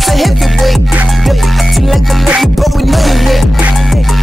such a heavyweight. Never acting like I love you, but we know you wet.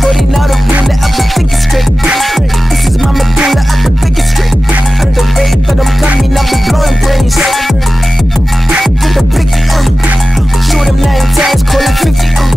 Holding out a ruler, I've been thinking straight. This is my medulla, I've been thinking straight. At the rate that I'm coming, I've been blowing brains. Get the big, um, uh, shoot him nine times, call it 50, uh.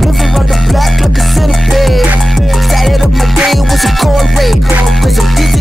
Moving around the block like a centipede. Started up my day with some corn raid. Cause I'm dizzy.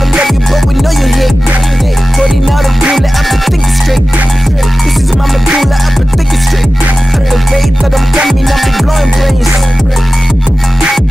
I love you, but we know you're here. Putting out a ruler, I've been it straight This is my medulla, I'm to been it straight At the rate that I'm coming, I've been blowing brains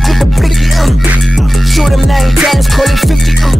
With the blicky, uh. Um, shoot him nine times, call it 50 uh.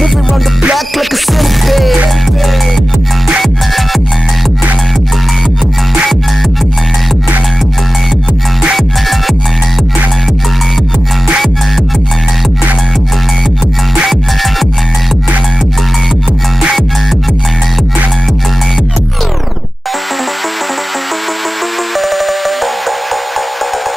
Moving around the block like a centipede